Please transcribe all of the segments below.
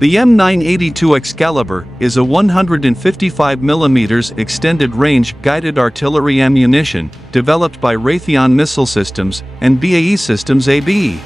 The M982 Excalibur is a 155mm extended range guided artillery ammunition developed by Raytheon Missile Systems and BAE Systems AB.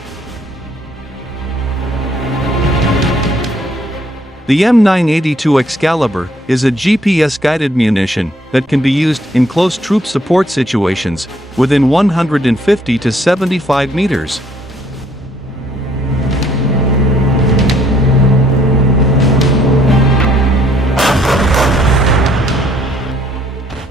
The M982 Excalibur is a GPS-guided munition that can be used in close troop support situations within 150 to 75 meters.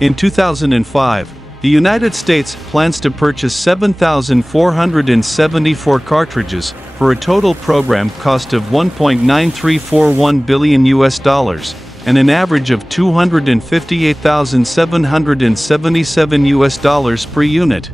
In 2005, the United States plans to purchase 7,474 cartridges for a total program cost of 1.9341 billion US dollars and an average of 258,777 US dollars per unit.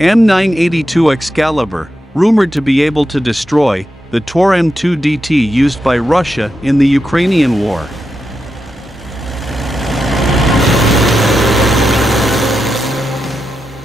M982 Excalibur, rumored to be able to destroy the Tor M2DT used by Russia in the Ukrainian war.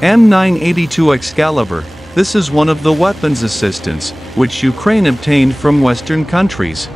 M982 Excalibur, this is one of the weapons assistance which Ukraine obtained from Western countries.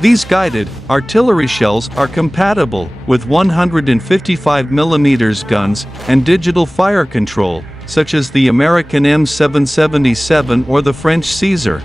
These guided artillery shells are compatible with 155mm guns and digital fire control, such as the American M777 or the French Caesar.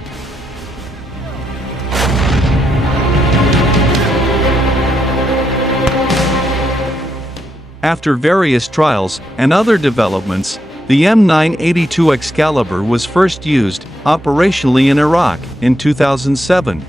After various trials and other developments, the M982 Excalibur was first used operationally in Iraq in 2007.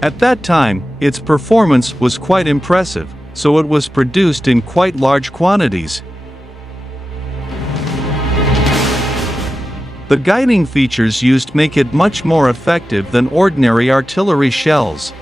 At that time, its performance was quite impressive, so it was produced in quite large quantities. The guiding features used make it much more effective than ordinary artillery shells.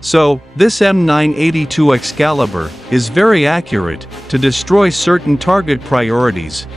So, this M982 Excalibur is very accurate to destroy certain target priorities.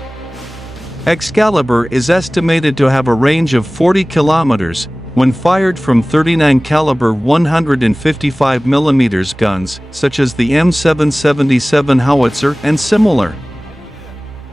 Excalibur is estimated to have a range of 40 kilometers when fired from 39 caliber 155mm guns such as the M777 howitzer and similar.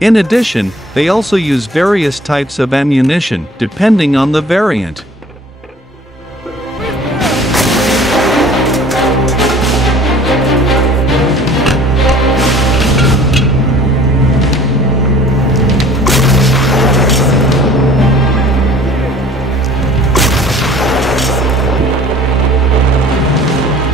In addition, they also use various types of ammunition depending on the variant.